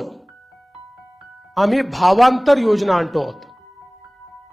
सोबत आम्ही भावांतर योजना आणतो आहोत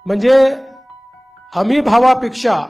म्हणजे हमी भावापेक्षा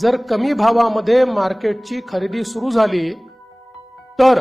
जर कमी भावामध्ये मार्केटची खरेदी सुरू झाली तर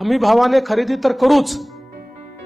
हमी भावाने खरेदी तर करूच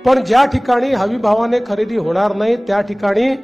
पण ज्या ठिकाणी हमी भावाने खरेदी होणार नाही त्या ठिकाणी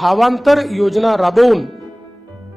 भावांतर योजना राबवून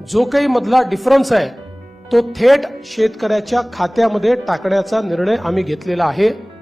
जो काही मधला डिफरन्स आहे तो थेट शेतकऱ्याच्या खात्यामध्ये टाकण्याचा निर्णय आम्ही घेतलेला आहे.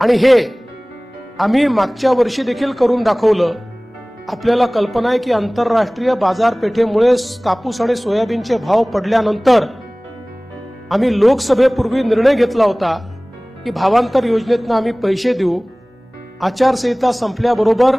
आणि हे आम्ही मागच्या वर्षी देखील करून दाखवलं. आपल्याला कल्पना आहे की आंतरराष्ट्रीय बाजारपेठेमुळे कापूस आणि सोयाबीनचे भाव पडल्यानंतर आम्ही लोकसभेपूर्वी निर्णय घेतला होता की भावांतर योजनेतनं आम्ही पैसे देऊ. आचारसंहिता संपल्याबरोबर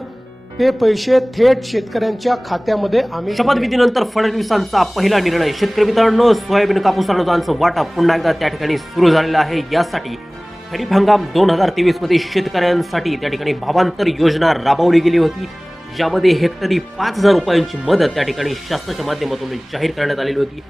ते पैसे थेट शेतकऱ्यांच्या खात्यामध्ये आम्ही शपथविधीनंतर फडणवीसांचा पहिला निर्णय. शेतकरी मित्रांनो सोयाबीन कापूस अनुदानचं वाटप पुन्हा एकदा त्या ठिकाणी सुरू झालेलं आहे. यासाठी खरीप हंगाम दोन हजार तेवीसमध्ये शेतकऱ्यांसाठी त्या ठिकाणी भावांतर योजना राबवली गेली होती. ज्यामध्ये हेक्टरी पाच हजार रुपयांची मदत त्या ठिकाणी शासनाच्या माध्यमातून जाहीर करण्यात आलेली होती.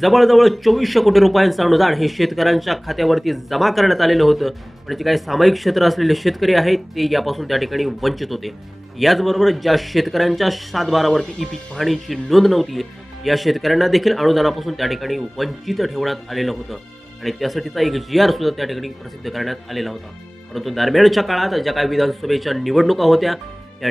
जवळजवळ चोवीसशे कोटी रुपयांचं अनुदान हे शेतकऱ्यांच्या खात्यावरती जमा करण्यात आलेलं होतं. पण जे काही सामायिक क्षेत्र असलेले शेतकरी आहेत ते यापासून त्या ठिकाणी वंचित होते. याचबरोबर ज्या शेतकऱ्यांच्या सात बारावरती ई पीक पाहणीची नोंद नव्हती या शेतकऱ्यांना देखील अनुदानापासून त्या ठिकाणी वंचित ठेवण्यात आलेलं होतं. आणि त्यासाठीचा एक जी आर सुद्धा त्या ठिकाणी प्रसिद्ध करण्यात आलेला होता. परंतु दरम्यानच्या काळात ज्या काही विधानसभेच्या निवडणुका होत्या या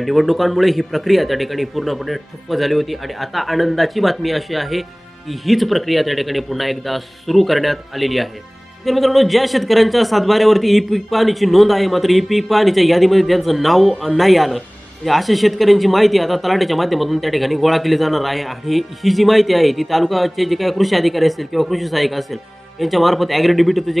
निवडणुकांमुळे ही प्रक्रिया त्या ठिकाणी पूर्णपणे ठप्प झाली होती. आणि आता आनंदाची बातमी अशी आहे की हीच प्रक्रिया त्या ठिकाणी पुन्हा एकदा सुरू करण्यात आलेली आहे. तर मित्रांनो ज्या शेतकऱ्यांच्या सातबाऱ्यावरती ई पीक पाहणीची नोंद आहे मात्र ई पीक पाहणीच्या यादीमध्ये त्यांचं नाव नाही आलं. म्हणजे अशा शेतकऱ्यांची माहिती आता तलाट्याच्या माध्यमातून त्या ठिकाणी गोळा केली जाणार आहे. आणि ही जी माहिती आहे ती तालुकाचे जे काही कृषी अधिकारी असतील किंवा कृषी सहाय्यक असेल यांच्या मार्फत डिबिटचं जे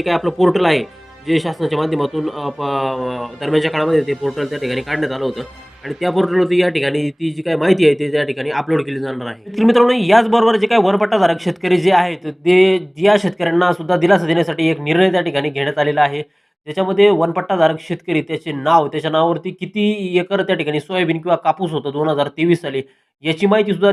काही आपलं पोर्टल आहे जे शासनाच्या माध्यमातून प- दरम्यानच्या काळामध्ये ते पोर्टल त्या ठिकाणी काढण्यात आलं होतं. आणि त्या पोर्टलवरती या ठिकाणी ती जी काही माहिती आहे ती त्या ठिकाणी अपलोड केली जाणार आहे. तर मित्रांनो याचबरोबर जे काही वरपट्टाधारक शेतकरी जे आहेत ते या शेतकऱ्यांना सुद्धा दिलासा देण्यासाठी एक निर्णय त्या ठिकाणी घेण्यात आलेला आहे. त्याच्यामध्ये वनपट्टाधारक शेतकरी त्याचे नाव त्याच्या नावावरती किती एकर त्या ठिकाणी सोयाबीन किंवा कापूस होतं दोन हजार तेवीस साली याची माहिती सुद्धा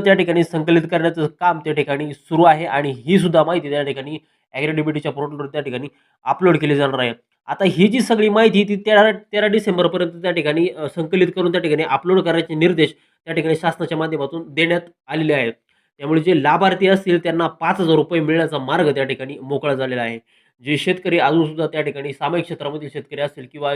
त्या ठिकाणी संकलित करण्याचं काम त्या ठिकाणी सुरू आहे आणि ही सुद्धा माहिती त्या ठिकाणी ॲग्रेडिबिटीच्या पोर्टलवर त्या ठिकाणी अपलोड केली जाणार आहे. आता ही जी सगळी माहिती ती तेरा तेरा डिसेंबरपर्यंत त्या ठिकाणी संकलित करून त्या ठिकाणी अपलोड करायचे निर्देश त्या ठिकाणी शासनाच्या माध्यमातून देण्यात आलेले आहेत. त्यामुळे जे लाभार्थी असतील त्यांना पाच हजार रुपये मिळण्याचा मार्ग त्या ठिकाणी मोकळा झालेला आहे. जे शेतकरी अजूनसुद्धा त्या ठिकाणी सामायिक क्षेत्रामधील शेतकरी असतील किंवा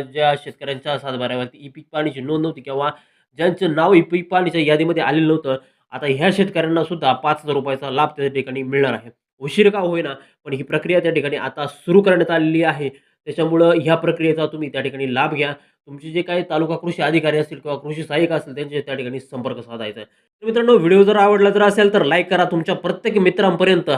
ज्या शेतकऱ्यांच्या सातबाऱ्यावरती ई पीक पाणीची नोंद नव्हती किंवा ज्यांचं नाव ई पाणीच्या यादीमध्ये आलेलं नव्हतं आता ह्या शेतकऱ्यांना सुद्धा पाच हजार रुपयाचा लाभ त्या ठिकाणी मिळणार आहे. उशीर का होईना पण ही प्रक्रिया त्या ठिकाणी आता सुरू करण्यात आलेली आहे. त्याच्यामुळं ह्या प्रक्रियेचा तुम्ही त्या ठिकाणी लाभ घ्या. तुमचे जे काही तालुका कृषी अधिकारी असतील किंवा कृषी सहाय्यक असतील त्यांचे त्या ठिकाणी संपर्क साधायचा आहे. तर मित्रांनो व्हिडिओ जर आवडला जर असेल तर लाईक करा. तुमच्या प्रत्येक मित्रांपर्यंत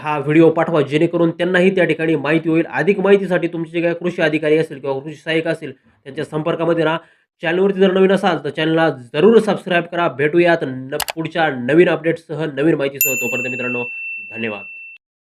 हा व्हिडिओ पाठवा जेणेकरून त्यांनाही त्या ठिकाणी माहिती होईल. अधिक माहितीसाठी तुमचे जे काही कृषी अधिकारी असतील किंवा कृषी सहाय्यक असतील त्यांच्या संपर्कामध्ये राहा. चॅनलवरती जर नवीन असाल तर चॅनलला जरूर सबस्क्राईब करा. भेटूयात न पुढच्या नवीन अपडेट्ससह नवीन माहितीसह. तोपर्यंत मित्रांनो धन्यवाद.